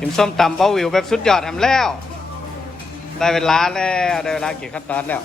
กินส้มตำเบาวิวแบบสุดยอดทำแล้ว ได้เวลาแล้วได้เวลากี่ขั้นตอนแล้ว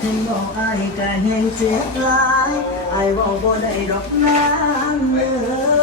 เห็นบอกอายก็เห็นเจ็บหลายอายเว่าบ่ได้ดอกน้ำเอ้ย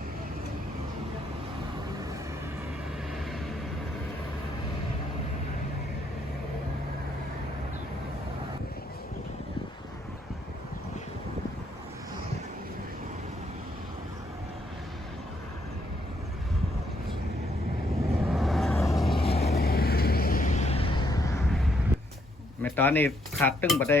แม่ตอนนี้ขาดตึ้งไปได้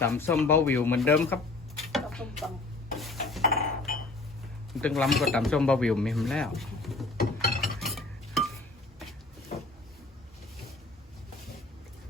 ตำส้มเบาวิวเหมือนเดิมครับเอาส้มตตึ้งล้ำก็ตำส้มเบาวิวมีมแล้ว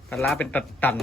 ปลาร้าเป็นตันตันำ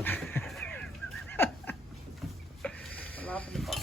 ลาเป็นก่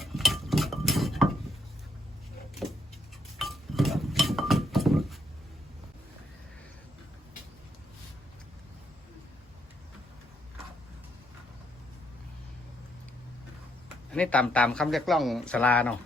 อนๆอันนี้ตามตามคำเรียกร้องสลาเนาะ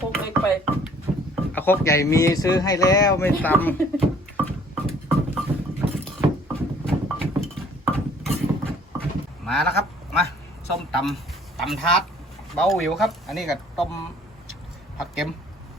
พกเล็กไปเอาครกใหญ่มีซื้อให้แล้วไม่ตำ มาแล้วครับ มา ส้มตำตำทาดเบาหวิวครับ อันนี้กับต้มผักเค็ม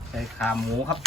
ใส่ขาหมูครับ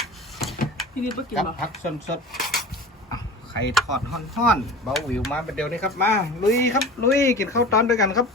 พี่นิดไปกินกับเหรอผักสดสดๆอะไข่ทอดห่อนๆเบาหวิวมาเป็นเดียวนี้ครับมาลุยครับลุยกินข้าวตอนด้วยกันครับ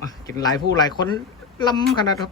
มากินหลายผู้หลายคนล้ำขนาดครับ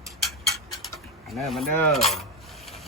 มาเนอมาเนอ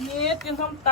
นิดกินส้มต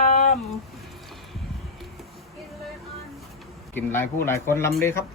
กินหลายผู้หลายคนล้ำเลยครับ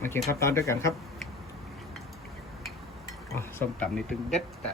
มากินข้าวตอนด้วยกันครับอ๋อส้มตำนี่ตึงเด็ดแต่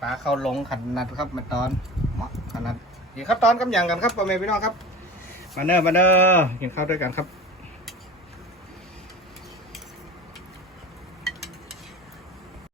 ปลาเข้าลงขนาดครับมาตอนเหมาะขนาดกิ นข้าวตอนกับอย่างกันครับพ่อแม่พี่น้องครับ มาเนอร์มาเนอร์กินข้าวด้วยกันครับ